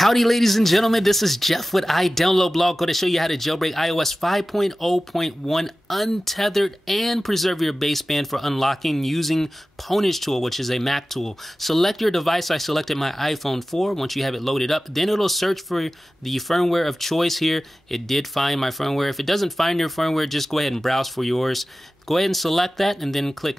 Howdy, ladies and gentlemen. This is Jeff with iDownload Blog. Going to show you how to jailbreak iOS 5.0.1 untethered and preserve your baseband for unlocking using Pwnage Tool, which is a Mac tool. Select your device. I selected my iPhone 4. Once you have it loaded up, then it'll search for the firmware of choice here. It did find my firmware. If it doesn't find your firmware, just go ahead and browse for yours. Go ahead and select that and then click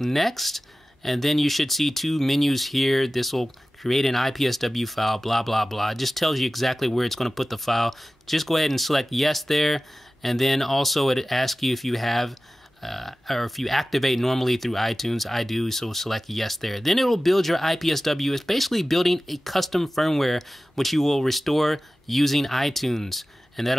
Next. And then you should see two menus here. This will create an IPSW file, blah, blah, blah. It just tells you exactly where it's going to put the file. Just go ahead and select yes there. And then also it asks you if you have uh, or if you activate normally through iTunes, I do, so select yes there. Then it will build your IPSW. It's basically building a custom firmware which you will restore using iTunes. And that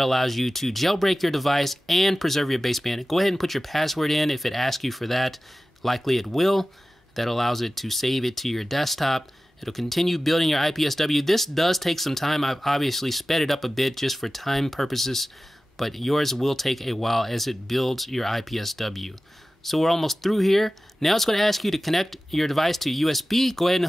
allows you to jailbreak your device and preserve your baseband. Go ahead and put your password in if it asks you for that. Likely it will. That allows it to save it to your desktop. It'll continue building your IPSW. This does take some time. I've obviously sped it up a bit just for time purposes, but yours will take a while as it builds your IPSW. So we're almost through here. Now it's going to ask you to connect your device to USB. Go ahead and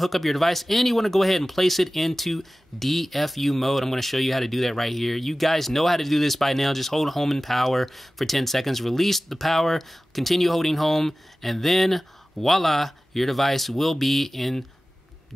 hook up your device and you want to go ahead and place it into DFU mode. I'm going to show you how to do that right here. You guys know how to do this by now. Just hold home and power for 10 seconds. Release the power, continue holding home, and then voila, your device will be in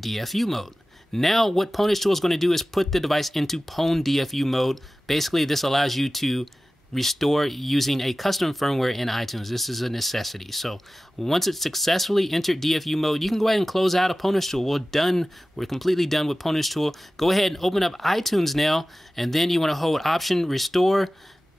DFU mode. Now, what Pwnage Tool is going to do is put the device into Pwn DFU mode. Basically, this allows you to restore using a custom firmware in iTunes. This is a necessity. So once it's successfully entered DFU mode, you can go ahead and close out Pwnage Tool. We're done. We're completely done with Pwnage Tool. Go ahead and open up iTunes now, and then you want to hold Option Restore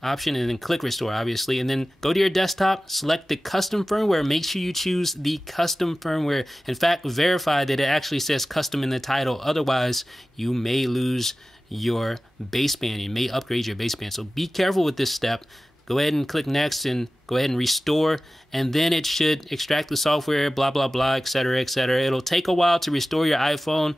option and then click restore obviously. And then go to your desktop select the custom firmware. Make sure you choose the custom firmware. In fact verify that it actually says custom in the title. Otherwise you may lose your baseband. You may upgrade your baseband. So be careful with this step. Go ahead and click next and go ahead and restore. And then it should extract the software blah blah blah etc etc it'll take a while to restore your iphone.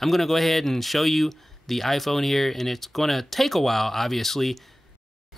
I'm going to go ahead and show you the iphone here and it's going to take a while obviously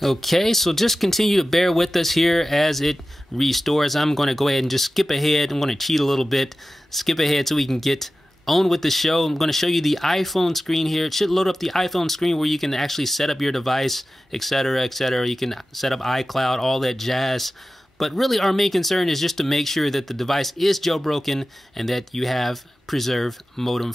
Okay, so just continue to bear with us here as it restores. I'm going to go ahead and just skip ahead. I'm going to cheat a little bit, skip ahead so we can get on with the show. I'm going to show you the iPhone screen here. It should load up the iPhone screen where you can actually set up your device, etc., etc. You can set up iCloud, all that jazz. But really, our main concern is just to make sure that the device is jailbroken and that you have preserved modem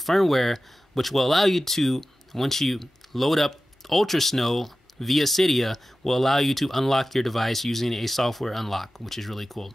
firmware, which will allow you to, once you load up UltraSnow via Cydia will allow you to unlock your device using a software unlock, which is really cool.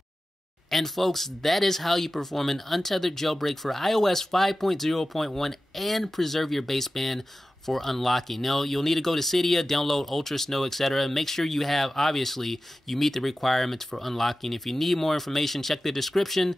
And folks, that is how you perform an untethered jailbreak for iOS 5.0.1 and preserve your baseband for unlocking. Now, you'll need to go to Cydia, download UltraSnow, etc. Make sure you have, obviously, you meet the requirements for unlocking. If you need more information, check the description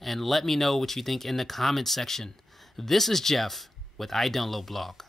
and let me know what you think in the comments section. This is Jeff with iDownload Blog.